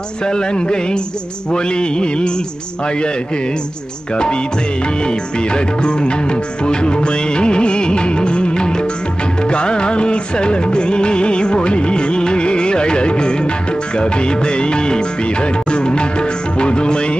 சலங்கை ஒலியில் அழகு கவிதை பிறக்கும் புதுமை. கால் சலங்கை ஒலியில் அழகு கவிதை பிறக்கும் புதுமை.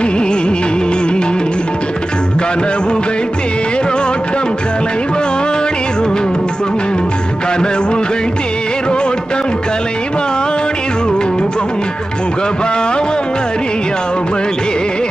கனவுகள் தேரோட்டம் கலைவாணி ரூபம் கனவுகள் தேரோட்டம் கலைவாணி முகபாவம் அறியாமலே.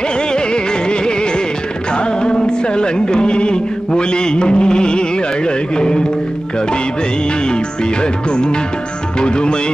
கான் சலங்கை ஒலியில் அழகு கவிதை பிறக்கும் புதுமை.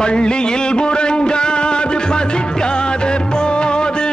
பள்ளியில் உறங்காது பசிக்காத போது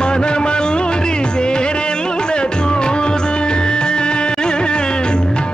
மனமன்றி வேறெல்ல தூது?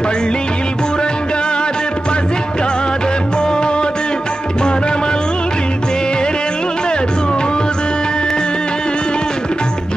பள்ளியில் உறங்காது பசிக்காத போது மனமன்றி வேறெல்ல தூது?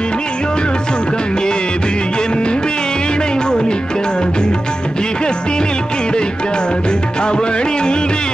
இனியொரு சுகம் ஏது? என் வீணை ஒலிக்காது இகத்தினில் கிடைக்காது அவனின்றி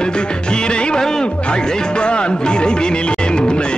நடக்காது இறைவன் அழைப்பான் விரைவினில் என்னை.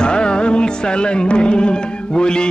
கால் சலங்கை ஒலி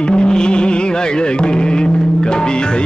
அழகு கவிதை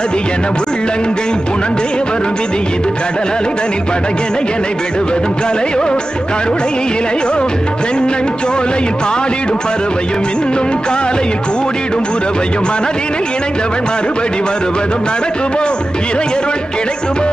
வரும் என உள்ளங்கள் உணர்ந்தே வரும் விதி. இது கடல் அலைதனில் படகென என்னை விடுவதும் கலையோ கருணை இலையோ. தென்னஞ்சோலையில் பாடிடும் பறவையும் இன்னும் காலையில் கூடிடும் உறவையும் மனதினில் இணைந்தவள் மறுபடி வருவதும் நடக்குமோ இறையருள் கிடைக்குமோ?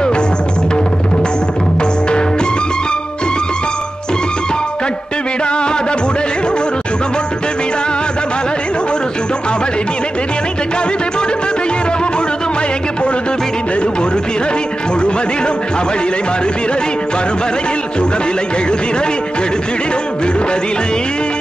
கட்டுவிடாத உடலில் ஒரு சுகம் ஒட்டு விடாத மலரில் ஒரு சுகம். அவளை நினைத்து நினைத்து கவிதை கொடுத்து அவளிலை மறுபிறவி வரும் வரையில் சுகவிலை எழுதிரவி எடுத்திடினும் விடுவதில்லை.